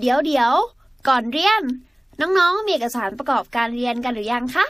เดี๋ยวเดี๋ยวก่อนเรียน น้องๆ มีเอกสารประกอบการเรียนกันหรือยังคะ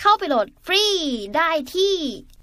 เข้าไปโหลดฟรีได้ที่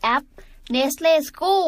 แอป Nestle School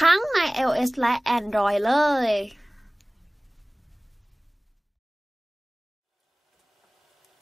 ทั้งใน iOS และ Android เลย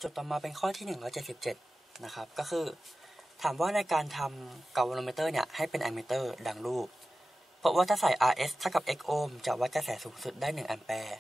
โจทย์ต่อมาเป็นข้อที่ 177 นะครับ ก็คือ ถามว่าในการทำแกลแวนอมิเตอร์เนี่ย ให้เป็นแอมมิเตอร์ดังรูป เพราะว่าถ้าใส่ RS เท่ากับ X โอห์มจะวัดกระแสสูงสุดได้ 1 แอมแปร์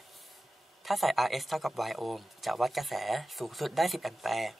ถ้าใส่ RS เท่ากับ Y โอห์มจะวัดกระแสสูงสุดได้ 10 แอมแปร์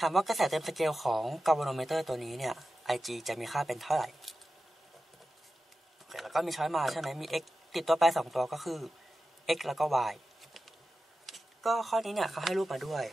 ถามว่ากระแสเต็มสเกลของแกลแวนอมิเตอร์ตัวนี้เนี่ย IG จะมีค่าเป็นเท่าไหร่โอเคแล้วก็มี choice มาใช่ไหมมี X ติดตัวแปรสองตัวก็คือ X แล้วก็ Y ก็ข้อนี้เนี่ยเขาให้รูปมาด้วย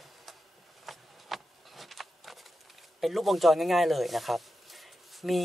เป็นรูปวงจรง่ายๆเลยนะครับ มี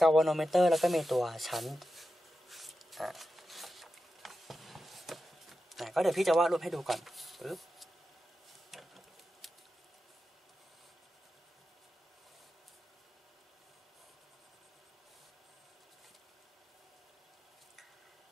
กาวโนเมเตอร์แล้วก็มีตัวชั้นอะ อะก็เดี๋ยวพี่จะวาดรูปให้ดูก่อนปึ๊บ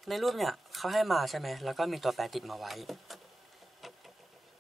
ในรูปเนี่ยเขาให้มาใช่ไหม แล้วก็มีตัวแปรติดมาไว้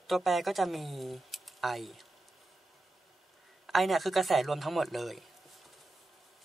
ตัวแปรก็จะมี i i เนี่ยคือกระแสรวมทั้งหมดเลย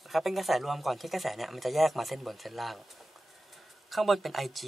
นะครับเป็นกระแสรวมก่อนที่กระแสเนี่ยมันจะแยกมาเส้นบนเส้นล่าง ข้างบนเป็น ig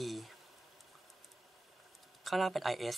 ข้างล่างเป็น is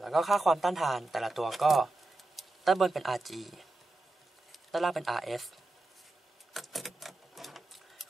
แล้วก็ค่าความต้านทานแต่ละตัวก็ด้านบนเป็น rg ด้านล่างเป็น rs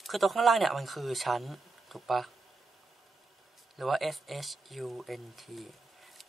คือตัวข้างล่างเนี่ยมันคือชั้น ถูกปะหรือว่า s h u n t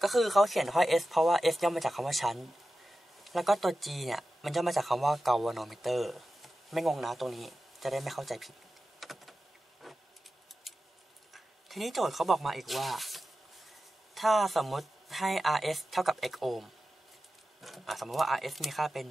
ก็คือเขาเขียนว่า S เพราะว่า S ย่อมาจากคำว่าชั้น แล้วก็ตัว G เนี่ย มันย่อมาจากคำว่า galvanometer ไม่งงนะตรงนี้จะได้ไม่เข้าใจผิด ทีนี้โจทย์เขาบอกมาอีกว่า ถ้าสมมติให้ RS เท่ากับ x โอห์มสมมติว่า RS มีค่าเป็น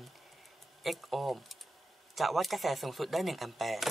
x โอห์มจะวัดกระแสสูงสุดได้ 1 แอมแปร์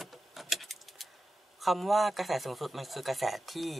คำว่ากระแสสูงสุดมันคือกระแสที่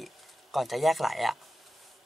ก่อนจะแยกไหลอะ่ะ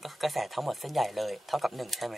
ก็คือกระแสทั้งหมดเส้นใหญ่เลย เท่ากับหนึ่งใช่ไหม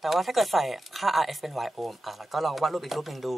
แต่ว่าถ้าเกิดใส่ค่า RS เป็น Y โอห์มอะแล้วก็ลองวาดรูปอีกรูปหนึ่งดู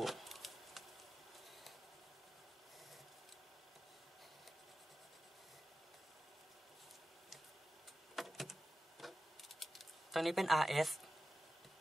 ตรงนี้เป็น RS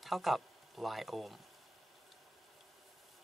เท่ากับ Y โอห์ม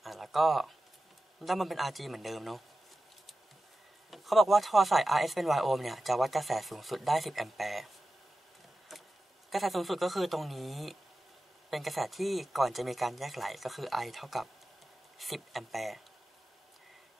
อะแล้วก็ด้านบนเป็น RG เหมือนเดิมเนาะเขาบอกว่าถ้าใส่ RS เป็น Y โอห์มเนี่ย จะวัดกระแสสูงสุดได้ 10 แอมแปร์กระแสสูงสุดก็คือตรงนี้เป็นกระแสที่ก่อนจะมีการแยกไหลก็คือ I เท่ากับ 10 แอมแปร์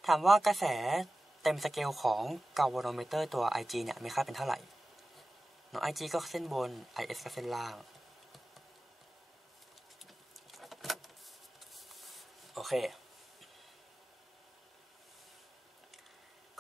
ถามว่ากระแสเต็มสเกลของแกลแวนอมิเตอร์ตัว IG เนี่ยมีค่าเป็นเท่าไหร่ เนาะ IG ก็เส้นบน IS ก็เส้นล่าง โอเค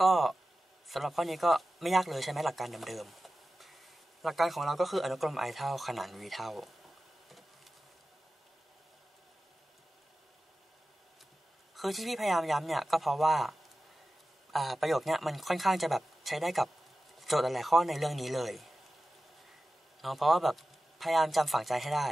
ก็สำหรับข้อนี้ก็ไม่ยากเลยใช่ไหมหลักการเดิมๆ หลักการของเราก็คืออนุกรม i เท่าขนาน v เท่า คือที่พี่พยายามย้ำเนี่ยก็เพราะว่าประโยคเนี้ยมันค่อนข้างจะแบบใช้ได้กับโจทย์หลายข้อในเรื่องนี้เลย เนาะเพราะว่าแบบพยายามจำฝังใจให้ได้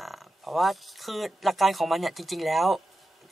อ่าเพราะว่าคือหลักการของมันเนี่ยจริง ๆ แล้ว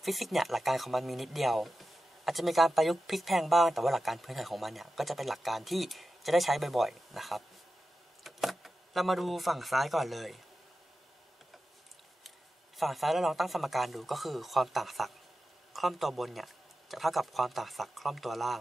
ฟิสิกส์เนี่ยหลักการของมันมีนิดเดียว อาจจะมีการประยุกต์พลิกแพลงบ้าง แต่ว่าหลักการพื้นฐานของมันเนี่ยก็จะเป็นหลักการที่จะได้ใช้บ่อย ๆ นะครับ เรามาดูฝั่งซ้ายก่อนเลย ฝั่งซ้ายเราลองตั้งสมการดูก็คือความต่างศักย์คล่อมตัวบนเนี่ยจะเท่ากับความต่างศักย์คล่อมตัวล่าง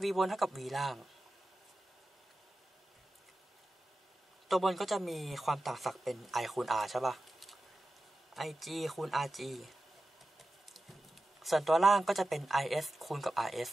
v บนเท่ากับ v ล่าง ตัวบนก็จะมีความต่างศักย์เป็น i คูณ r ใช่ปะ ig คูณ rg ส่วนตัวล่างก็จะเป็น is คูณกับ rs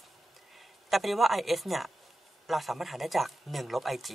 แต่พอดีว่า is เนี่ย เราสามารถหาได้จาก 1 ลบ ig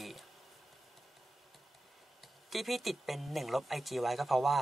ที่พี่ติดเป็น 1 ลบ ig ไว้ก็เพราะว่า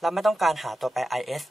เราไม่ต้องการหาตัวแปร is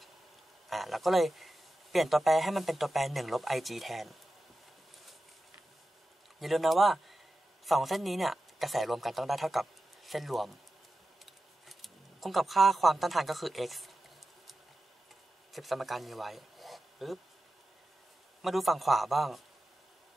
อ่าเราก็เลยเปลี่ยนตัวแปรให้มันเป็นตัวแปร 1 ลบ ig แทน อย่าลืมนะว่าสองเส้นนี้เนี่ย กระแสรวมกันต้องได้เท่ากับ เส้นรวมคงกับค่าความต้านทานก็คือ x เก็บสมการนี้ไว้ปึ๊บมาดูฝั่งขวาบ้าง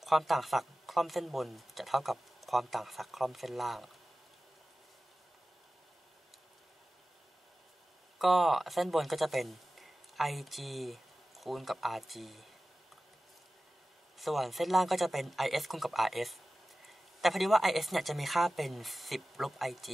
ความต่างศักย์คล่อมเส้นบนจะเท่ากับความต่างศักย์คล่อมเส้นล่าง ก็เส้นบนก็จะเป็น ig คูณกับ rg ส่วนเส้นล่างก็จะเป็น is คูณกับ rs แต่พอดีว่า is เนี่ยจะมีค่าเป็น 10 ลบ ig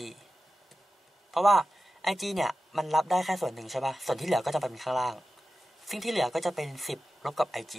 เพราะว่า ig เนี่ยมันรับได้แค่ส่วนหนึ่งใช่ปะส่วนที่เหลือก็จะเป็นข้างล่าง ซึ่งที่เหลือก็จะเป็น 10 ลบกับ ig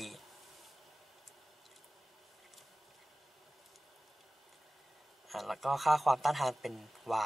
อะแล้วก็ค่าความต้านทานเป็น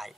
y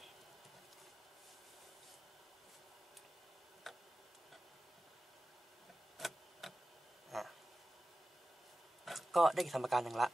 ก็ได้อีกสมการหนึ่งละ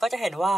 ก็จะเห็นว่า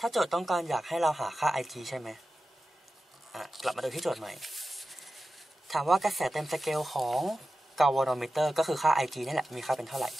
ถ้าโจทย์ต้องการอยากให้เราหาค่า ig ใช่ไหมอะกลับมาดูที่โจทย์ใหม่ ถามว่ากระแสเต็มสเกลของกาวโนมิเตอร์ก็คือค่า ig นี่แหละ มีค่าเป็นเท่าไหร่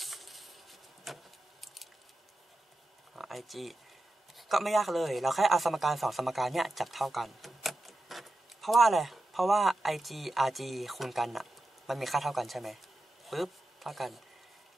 ig ก็ไม่ยากเลย เราแค่เอาสมการสองสมการเนี่ยจับเท่ากัน เพราะว่าอะไร เพราะว่า ig rg คูณกันอะมันมีค่าเท่ากันใช่ไหมปึ๊บ เท่ากัน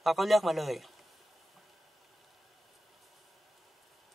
เราก็เลือกมาเลย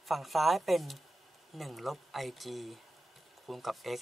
ฝั่งซ้ายเป็น1ลบ ig คูณกับ x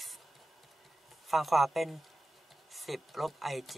ฝั่งขวาเป็น 10ลบ ig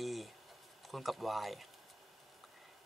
คูณกับ y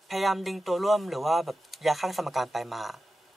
พยายามดึงตัวร่วมหรือว่าแบบยาข้างสมการไปมา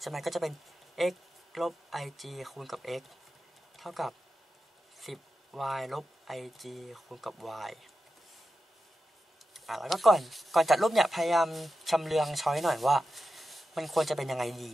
ใช่ไหมก็จะเป็น x ลบ ig คูณกับ x เท่ากับ 10y ลบ ig คูณกับ y อะแล้วก็ก่อนก่อนจัดรูปเนี่ยพยายามชำเลืองช้อยหน่อยว่า มันควรจะเป็นยังไงดี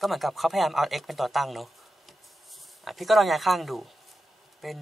ก็เหมือนกับเขาพยายามเอา x เป็นตัวตั้งเนาะะพี่ก็ลองย้ายข้างดู เป็น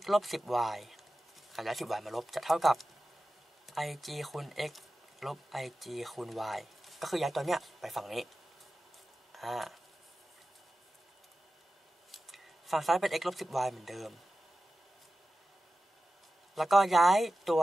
x ลบ 10y อะแล้ว 10y มาลบจะเท่ากับ ig คูณ x ลบ ig คูณ y ก็คือย้ายตัวเนี้ยไปฝั่งนี้ อ่า ฝั่งซ้ายเป็น x ลบ 10y เหมือนเดิม แล้วก็ย้ายตัว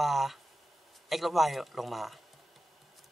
x ลบ y ลงมา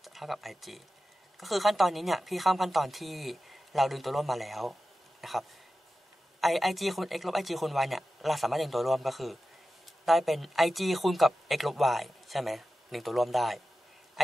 จะเท่ากับ ig ก็คือขั้นตอนนี้เนี่ยพี่ข้ามขั้นตอนที่เราดึงตัวร่วมมาแล้วนะครับ i ig คูณ x ลบ ig คูณ y เนี่ยเราสามารถดึงตัวร่วมก็คือ ได้เป็น ig คูณกับ x ลบ y ใช่ไหมดึงตัวร่วมได้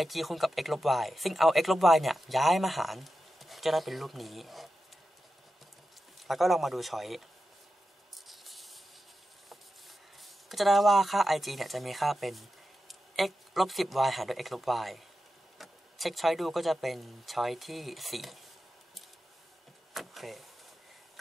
ig คูณกับ x ลบ y ซึ่งเอา x ลบ y เนี่ยย้ายมาหารจะได้เป็นรูปนี้ แล้วก็ลองมาดูช้อยก็จะได้ว่าค่า ig เนี่ยจะมีค่าเป็น x ลบ 10y หารด้วย x ลบ y เช็คช้อยดูก็จะเป็นช้อยที่4โอเค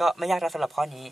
ก็ไม่ยากนะสำหรับข้อนี้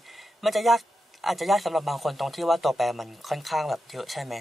มันจะยากอาจจะยากสำหรับบางคนตรงที่ว่าตัวแปรมันค่อนข้างแบบเยอะใช่ไหม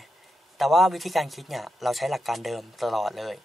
แต่ว่าวิธีการคิดเนี่ย เราใช้หลักการเดิมตลอดเลย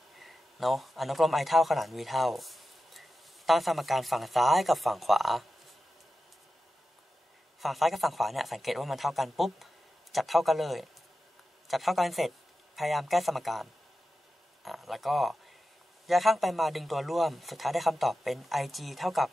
เนาะอนุกรม i เท่าขนาน v เท่า ตั้งสมการฝั่งซ้ายกับฝั่งขวา ฝั่งซ้ายกับฝั่งขวาเนี่ยสังเกตว่ามันเท่ากันปุ๊บ จับเท่ากันเลย จับเท่ากันเสร็จพยายามแก้สมการอ่าแล้วก็ ย้ายข้างไปมาดึงตัวร่วม สุดท้ายได้คำตอบเป็น ig เท่ากับ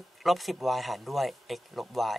x ลบ 10y หารด้วย x ลบ y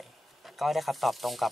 ก็ได้คำตอบตรงกับ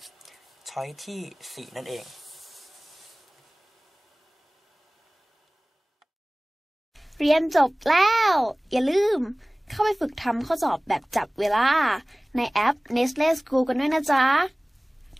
ช้อยที่ 4 นั่นเอง เรียนจบแล้ว อย่าลืม เข้าไปฝึกทำข้อสอบแบบจับเวลา ในแอป Nestle School กันด้วยนะจ๊ะ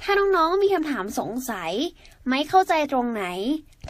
ถ้าน้องๆมีคำถามสงสัย ไม่เข้าใจตรงไหน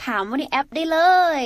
ถามว่าในแอปได้เลย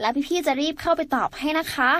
แล้วพี่ๆจะรีบเข้าไปตอบให้นะคะ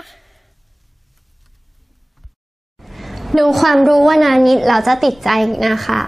ดูความรู้ว่านานิดเราจะติดใจนะคะ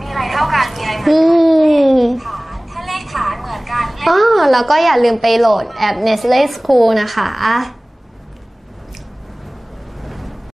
มีอะไรเท่ากัน มีอะไรเหมือนอืมฐานถ้าเลขฐานเหมือนกันเลขอ๋อแล้วก็อย่าลืมไปโหลดแอป Nestle School นะคะ